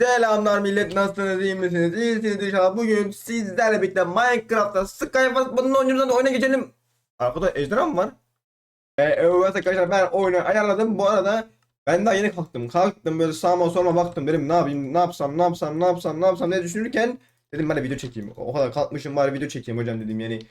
Selamlar millet nasılsınız iyi misiniz? İyisiniz inşallah. Bugün sizlerle birlikte Minecraft'ta Skyward bunun oyuncudan oyuna geçelim. Arkada ejderha mı var? Ee, evet arkadaşlar ben oyunu ayarladım. Bu arada ben daha yeni kalktım. Kalktım böyle sağıma soluma baktım. Dedim ne yapayım? Ne yapsam? Ne yapsam? Ne yapsam? Ne yapsam? diye düşünürken dedim ben de video çekeyim. O kadar kalkmışım bari video çekeyim hocam dedim. Yani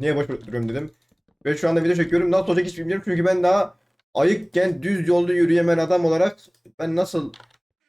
niye boş duruyorum dedim. Ve şu anda video çekiyorum. Nasıl olacak hiç bilmiyorum çünkü ben daha ayıkken düz yolda yürüyemeyen adam olarak ben nasıl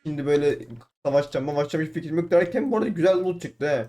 şimdi böyle savaşacağım savaşacağım hiç fikrim yok derken bu arada güzel loot çıktı he.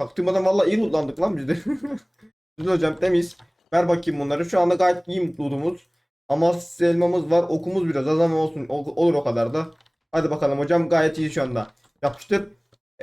Çaktırmadan valla iyi lootlandık lan biz de. Güzel hocam temiz. Ver bakayım bunları. Şu anda gayet iyi lootumuz. Ama elmamız var. Okumuz biraz az ama olsun. Olur o kadar da. Hadi bakalım hocam gayet iyi şu anda. Yapıştır.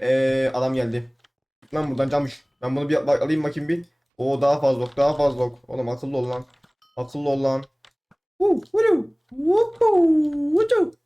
Ee, adam geldi. Lan buradan camış. Ben bunu bir bak, alayım bakayım bir. O daha fazla ok daha fazla ok. Oğlum akıllı ol lan. Akıllı ol lan.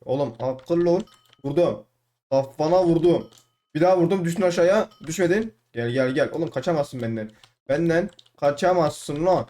Oğlum akıllı ol. Vurdum. Kafana vurdum. Bir daha vurdum düştün aşağıya. Düşmedin. Gel gel gel. Oğlum kaçamazsın benden. Benden kaçamazsın lan.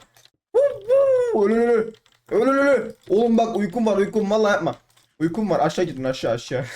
Ölü ölü. Ölü ölü. Oğlum bak uykum var uykum vallahi yapma. Uykum var aşağı gidin aşağı aşağı.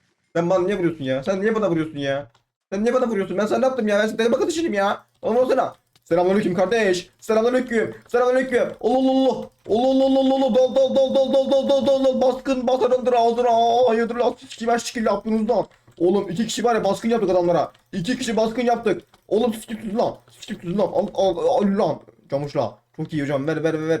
Sen bana niye vuruyorsun ya? Sen niye bana vuruyorsun ya? Sen niye bana vuruyorsun? Ben sana ne yaptım ya? Ben senin bakın dışıyım ya. Oğlum olsana. Selamünaleyküm kardeş. Selamünaleyküm. Selamünaleyküm. Allah Allah Allah. Allah Allah Allah Allah. Dal dal dal dal. Baskın basarındır ağzına. Hayırdır lan. Siz kime şekil yaptınız lan? Oğlum iki kişi var ya baskın yaptık adamlara. İki kişi baskın yaptık. Oğlum siz kimsiniz lan? Siz kimsiniz lan? Al al al lan. Camışla. Çok iyi hocam ver ver ver, ver.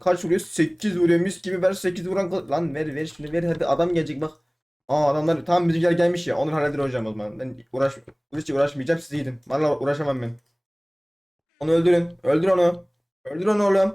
Kaç vuruyor? 8 vuruyor mis gibi ver 8 vuran lan ver ver şimdi ver hadi adam gelecek bak. Aa adamlar tam bizimkiler gelmiş ya. Onu halleder hocam o zaman. Ben uğraş hiç uğraşmayacağım siz gidin. Valla uğraşamam ben. Onu öldürün. Öldür onu. Öldür onu oğlum.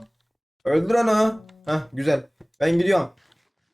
Öldür onu. Hah güzel. Ben gidiyorum.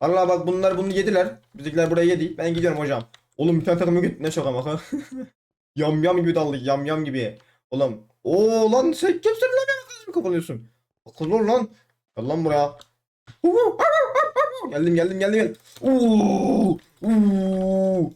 Allah bak bunlar bunu yediler. Bizimkiler buraya yedi. Ben gidiyorum hocam. Oğlum bir tane takımı gitti ne şaka maka. yam yam gibi daldı. Yam yam gibi. Oğlum. Oo lan sen kimsin lan benim kızımı kapalıyorsun. Akıllı lan. Gel lan buraya. geldim geldim geldim oo.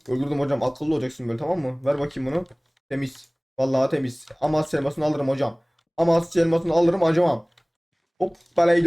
Öldürdüm hocam. Akıllı olacaksın böyle tamam mı? Ver bakayım bunu. Temiz. Vallahi temiz. Amasya elmasını alırım hocam. Amasya elmasını alırım acımam. Hop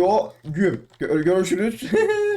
o güm. Gö- görüşürüz.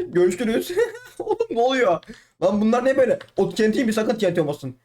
görüşürüz. Oğlum ne oluyor? Lan bunlar ne böyle? O TNT'yi bir sakın TNT olmasın.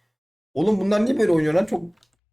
Oğlum bunlar niye böyle oynuyor lan? Çok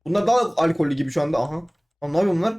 Bunlar daha alkollü gibi şu anda. Aha. Lan ne yapıyor bunlar?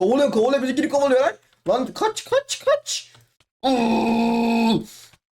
Kovalıyor kovalıyor bizimkini kovalıyor lan. Lan kaç kaç kaç.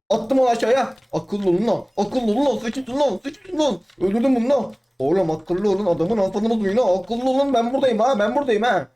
Attım onu aşağıya. Akıllı olun lan. Akıllı olun lan. Sıçtın lan. Sıçtın lan. Öldürdüm bunu lan. Oğlum akıllı olun adamın altını ha. Akıllı olun ben buradayım ha. Ben buradayım ha.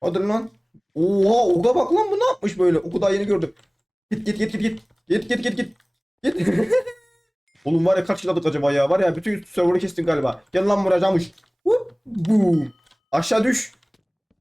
Hadi lan. Oha oga bak lan bu ne yapmış böyle. Oku daha yeni gördüm. Git git git git git. Git git git git. Git. Oğlum var ya kaç kill aldık acaba ya? Var ya bütün server'ı kestin galiba. Gel lan buraya camış. Hop. Boom. Aşağı düş.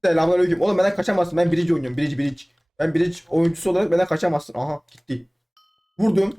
Selamünaleyküm. Oğlum benden kaçamazsın. Ben birinci oynuyorum. Birinci birinci. Ben birinci oyuncusu olarak benden kaçamazsın. Aha gitti. Vurdum.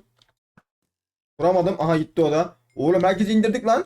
Vuramadım. Aha gitti o da. Oğlum herkesi indirdik lan.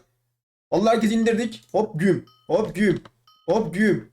Vallahi herkesi indirdik. Hop güm. Hop güm. Hop güm.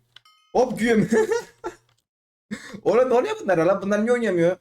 Hop güm. Oğlum ne oluyor bunlar lan? Bunlar niye oynayamıyor?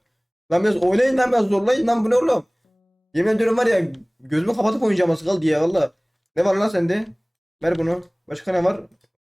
Lan biraz oynayın lan biraz zorlayın lan bu ne oğlum? Yemin ediyorum var ya gözümü kapatıp oynayacağım az kaldı ya valla. Ne var lan sende? Ver bunu. Başka ne var?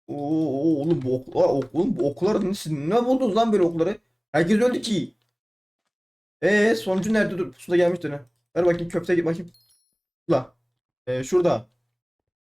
Oo, oğlum bu oklar, ok, oğlum bu ne, siz ne buldunuz lan böyle okları? Herkes öldü ki. Ee sonucu nerede? Dur pusuda gelmiştir ha. Ver bakayım köfte git bakayım. La. Ee, şurada.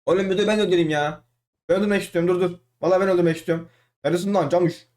Oğlum bir de ben öldüreyim ya. Ben öldürmek istiyorum dur dur. Vallahi ben öldürmek istiyorum. Neredesin lan camış?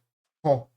Ha.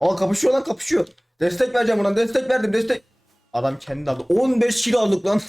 Aa kapışıyor lan kapışıyor. Destek vereceğim buna destek verdim destek. Adam kendi aldı. 15 kilo aldık lan.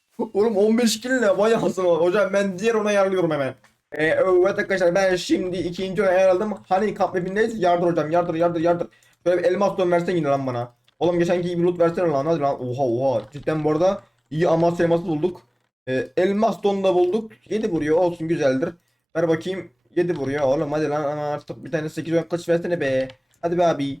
Oğlum 15 kilo ne? Vay anasını. Hocam ben diğer ona ayarlıyorum hemen. Ee, evet arkadaşlar ben şimdi ikinci ona ayarladım. Hani kamp mapindeyiz. Yardır hocam yardır yardır yardır. Böyle bir elmas don versen yine lan bana. Oğlum geçenki gibi loot versene lan hadi lan. Oha oha. Cidden bu arada iyi amas elması bulduk. Ee, elmas don da bulduk. 7 vuruyor olsun güzeldir. Ver bakayım. 7 vuruyor oğlum hadi lan ama artık bir tane 8 ön kılıç versene be. Hadi be abi.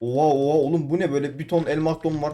Oha oha oğlum bu ne böyle bir ton elmas don var.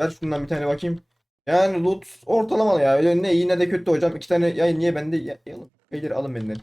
Ver şundan bir tane bakayım. Yani loot ortalama ya. Ne iyi ne de kötü hocam. İki tane ya niye bende ya, ya, beyler alın benden.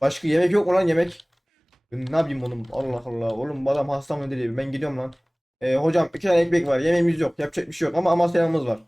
Başka yemek yok mu lan yemek? Ne yapayım oğlum? Allah Allah. Oğlum bu adam hasta mı dedi. Ben gidiyorum lan. Ee, hocam iki tane ekmek var. Yemeğimiz yok. Yapacak bir şey yok ama amasyamız var.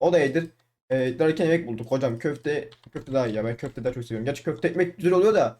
O da iyidir. Ee, derken yemek bulduk hocam. Köfte köfte daha iyi ya. Ben köfte daha çok seviyorum. Gerçi köfte ekmek güzel oluyor da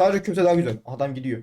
sadece köfte daha güzel. Adam gidiyor.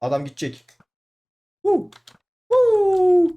Adam gidecek. Woo. Woo.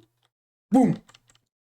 Boom.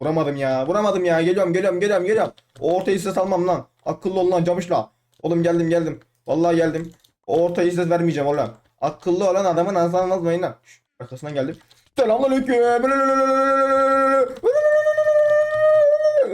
Vuramadım ya. Vuramadım ya. Geliyorum geliyorum geliyorum geliyorum. O ortayı size salmam lan. Akıllı olun lan camışla. Oğlum geldim geldim. Vallahi geldim. O ortayı size vermeyeceğim oğlum. Akıllı olan adamın ağzına almayın lan. Arkasından geldim. Selamünaleyküm.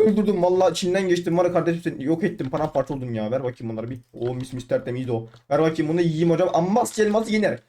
Öldürdüm. Vallahi içinden geçtim. Ya kardeşim seni yok ettim paramparça oldum ya. Ver bakayım bunları. Bir o mis mis tertemiz o. Ver bakayım bunu yiyeyim hocam. Amma elması yener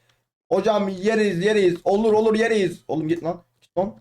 hocam yeriz yeriz. Olur olur yeriz. Oğlum git lan. Git lan.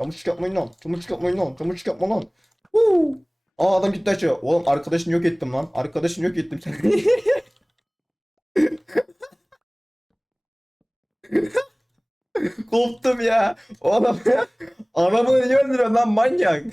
Çamurçuk yapmayın lan. Çamurçuk yapmayın lan. Çamurçuk yapma lan. Huu. Aa adam gitti aşağı. Oğlum arkadaşını yok ettim lan. Arkadaşını yok ettim seni Koptum ya. Oğlum Arabını niye öldürüyorsun lan? Manyak?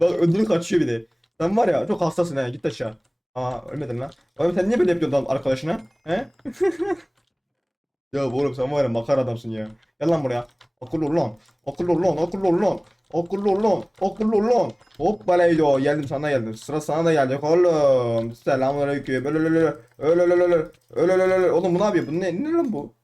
Bak ödülü kaçıyor bir de. Sen var ya çok hassasın ha git aşağı. Aa ölmedin lan. Oğlum sen niye böyle yapıyorsun lan arkadaşına? He? ya oğlum sen var ya makar adamsın ya. Gel lan buraya. Akıllı ol lan. Akıllı ol lan. Akıllı ol lan. Akıllı ol lan. Akıllı ol lan. Hop balaydo. Geldim sana geldim. Sıra sana da gelecek oğlum. Selamünaleyküm. Öyle öyle öyle. Öyle öyle öyle. Öyle öyle öyle. Oğlum bu ne yapıyor? Bu ne, ne lan bu?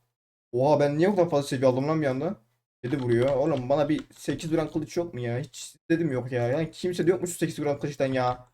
Oha ben niye bu kadar fazla seviye aldım lan bir anda? 7 vuruyor. Oğlum bana bir 8 vuran kılıç yok mu ya? Hiç dedim yok ya. Yani kimse de yokmuş 8 vuran kılıçtan ya.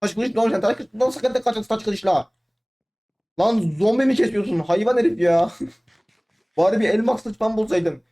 Taş kılıç ne olacaksın? Taş kılıç nasıl sakın kaçacaksın taş kılıçla? Lan zombi mi kesiyorsun? Hayvan herif ya. Bari bir elmas kılıç ben bulsaydım.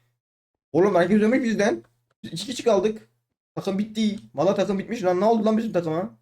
Oğlum herkes ölmek bizden. Biz iki kişi kaldık. Takım bitti. Valla takım bitmiş lan. Ne oldu lan bizim takıma?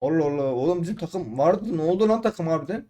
Allah Allah. Oğlum bizim takım vardı. Ne oldu lan takım harbiden?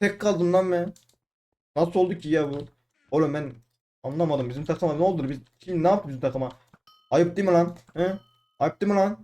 Tek kaldım lan ben. Nasıl oldu ki ya bu? Oğlum ben anlamadım bizim takıma ne oldu? Biz kim ne yaptı bizim takıma? Ayıp değil mi lan? He? Ayıp değil mi lan?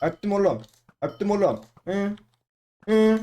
Ayıp değil mi oğlum? Ayıp değil mi oğlum? He? He?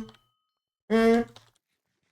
He?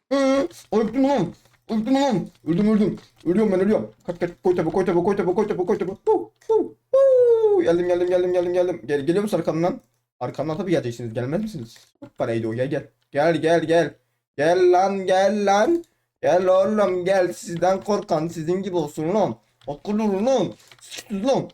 He? Ayıp değil mi lan? Mi lan? Öldüm öldüm. Ölüyorum ben ölüyorum. Kaç kaç koy tabi koy tabi koy tabi koy tabi koy tabi. Hu, hu, hu. Geldim geldim geldim geldim geldim. Gel, geliyor musun arkamdan? Arkamdan tabii geleceksiniz. Gelmez misiniz? Paraydı o gel gel. Gel gel gel. Gel lan gel lan. Gel oğlum gel sizden korkan sizin gibi olsun lan. Akıllı olun lan. Siz lan.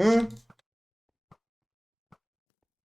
Hı?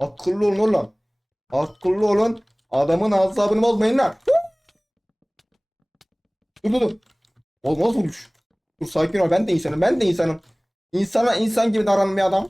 Akıllı olun oğlum. Akıllı olun. Adamın asabını bozmayın lan. Dur dur dur. Olmaz olmuş. Dur sakin ol ben de insanım ben de insanım. İnsana insan gibi davranan bir adam.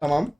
Tamam.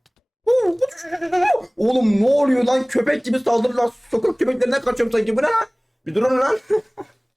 Oğlum ne oluyor lan köpek gibi saldırırlar. Sokak köpeklerinden kaçıyorum sanki bu ne lan? Bir durun lan.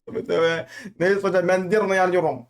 Neyse hocam ben diğer ayarlıyorum.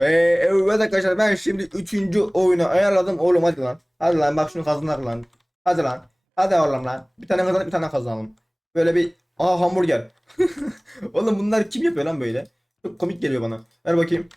Ve evet arkadaşlar ben şimdi üçüncü oyunu ayarladım. Oğlum hadi lan. Hadi lan bak şunu kazanır lan. Hadi lan. Hadi oğlum lan. Bir tane kazanıp bir tane kazanalım. Böyle bir Aa hamburger. Oğlum bunlar kim yapıyor lan böyle? Çok komik geliyor bana. Ver bakayım.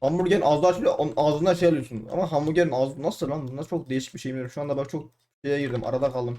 Hamburgerin ağzı açılıyor. Ağzından şey alıyorsun. Ama hamburgerin ağzı nasıl lan? Bunlar çok değişik bir şey bilmiyorum. Şu anda bak çok şeye girdim. Arada kaldım.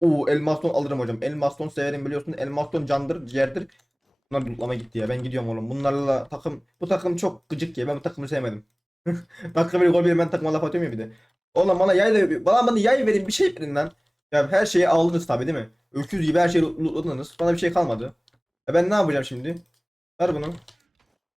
Oo elmaston alırım hocam. Elmaston severim biliyorsun. Elmaston candır, ciğerdir. Bunlar lootlama gitti ya. Ben gidiyorum oğlum. Bunlarla takım bu takım çok gıcık ya. Ben bu takımı sevmedim. Dakika bir gol bir ben takıma laf atıyorum ya bir de. Oğlum bana yay da bana bana yay verin bir şey verin lan. Ya her şeyi aldınız tabi değil mi? Öküz gibi her şeyi lootladınız. Bana bir şey kalmadı. E ben ne yapacağım şimdi? Ver bunu.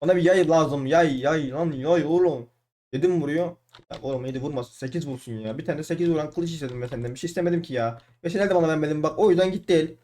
Bana bir yay lazım. Yay yay lan yay oğlum. Dedim vuruyor. Ya oğlum 7 vurmasın. 8 vursun ya. Bir tane de 8 vuran kılıç istedim ben senden. Bir şey istemedim ki ya. Ve sen de bana vermedin bak. O yüzden gitti el.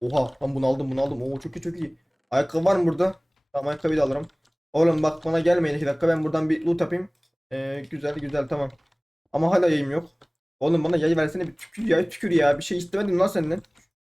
Oha lan bunu aldım bunu aldım. Oo çok iyi çok iyi. Ayakkabı var mı burada? Tamam ayakkabıyı da alırım. Oğlum bak bana gelmeyin 2 dakika. Ben buradan bir loot yapayım. Ee, güzel güzel tamam. Ama hala yayım yok. Oğlum bana yay versene bir tükür ya tükür ya. Bir şey istemedim lan senden.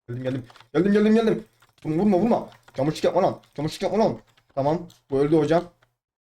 Geldim geldim. Geldim geldim geldim. Bunu vurma vurma. Çamurçuk yapma lan. Çamurçuk yapma lan. Tamam. Bu öldü hocam.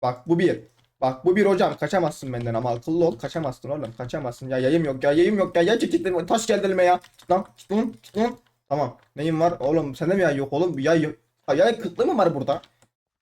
Bak bu bir. Bak bu bir hocam. Kaçamazsın benden ama akıllı ol. Kaçamazsın oğlum. Kaçamazsın. Ya yayım yok ya yayım yok ya. Ya çekildim. Taş geldi elime ya. Lan. Git lan. Tamam. Neyim var? Oğlum sende mi yay yok oğlum? Yay yok. Ha, yay mı var burada?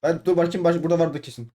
Ben dur bakayım baş burada vardı kesin.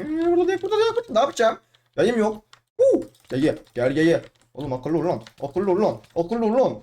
Hmm, burada değil burada değil. Ne yapacağım? Yayım yok. Uh, gel gel. Gel. Oğlum akıllı ol lan. Akıllı ol lan. Akıllı ol lan.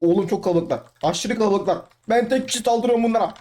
Oğlum çok kalabalıklar. Aşırı kalabalıklar. Ben tek kişi saldırıyorum bunlara.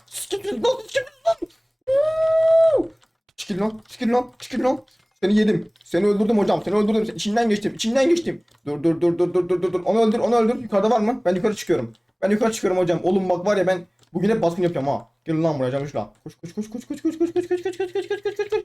Siktir lan siktir lan. Siktir lan. Seni yedim. Seni öldürdüm hocam. Seni öldürdüm. İçinden geçtim. İçinden geçtim. Dur dur dur dur dur dur dur. Onu öldür onu öldür. Yukarıda var mı? Ben yukarı çıkıyorum. Ben yukarı çıkıyorum hocam. Oğlum bak var ya ben bugün hep baskın yapacağım ha. Gel lan buraya canım şuna. Koş koş koş koş koş koş koş koş koş koş koş koş koş koş koş koş.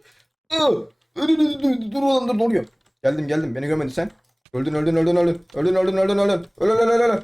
Dur dur dur dur dur oğlum dur ne oluyor? Geldim geldim. Beni görmedin sen. Öldün öldün öldün öldün. Öldün öldün öldün öldün. Öl öl öl öl öl.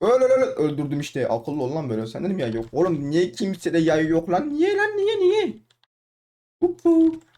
Öl öl öl öl. Öldürdüm işte. Akıllı ol lan böyle. Sen dedim ya yok. Oğlum niye kimsede yay yok lan? Niye lan niye niye?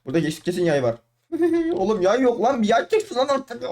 Burada kesin, kesin yay var. Oğlum yay yok lan bir yay çıksın lan artık.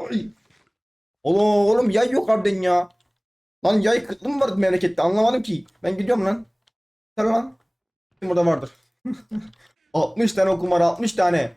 Oğlum oğlum yay yok harbiden ya. Lan yay kıtlı mı var memlekette anlamadım ki. Ben gidiyorum lan. Sen lan. Kim burada vardır. 60 tane okum var 60 tane.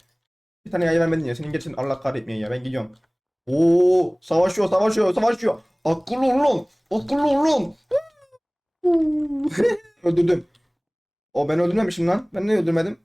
Bir tane yay vermedin ya. Senin geçin Allah kahretmeyin ya. Ben gidiyorum. Oo savaşıyor savaşıyor savaşıyor. Akıllı olun. Akıllı olun. Öldürdüm. O ben öldürmemişim lan. Ben ne öldürmedim?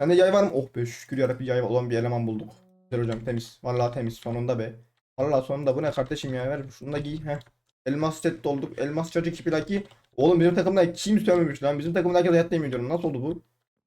Bende yay var mı? Oh be şükür yarabbim yay olan bir eleman bulduk. Güzel hocam temiz. Vallahi temiz sonunda be. Vallahi sonunda bu ne kardeşim ya ver şunu da giy. Heh. Elmas set olduk. Elmas çocuk ipi laki. Oğlum bizim takımda kim sövmemiş lan. Bizim takımda herkes hayatta yemin ediyorum. Nasıl oldu bu?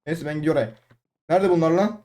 Neyse ben gidiyorum. Nerede bunlar lan?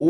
Oo,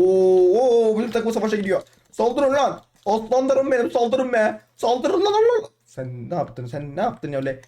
oo bizim takım savaşa gidiyor. Saldırın lan. Aslanlarım benim saldırın be. Saldırın lan lan. Sen ne yaptın? Sen ne yaptın öyle?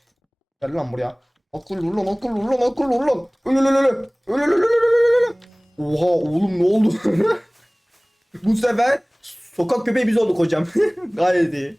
Gel lan buraya. Lan akıllı lan akıllı lan. Öl öl öl öl. Öl öl öl öl öl öl. Oha oğlum ne oldu? Bu sefer sokak köpeği biz olduk hocam. Gayet iyi.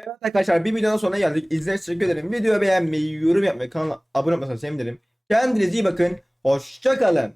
Evet arkadaşlar bir videonun sonuna geldik. İzlediğiniz için teşekkür ederim. Videoyu beğenmeyi, yorum yapmayı, kanala abone olmayı sevinirim. Kendinize iyi bakın. Hoşçakalın.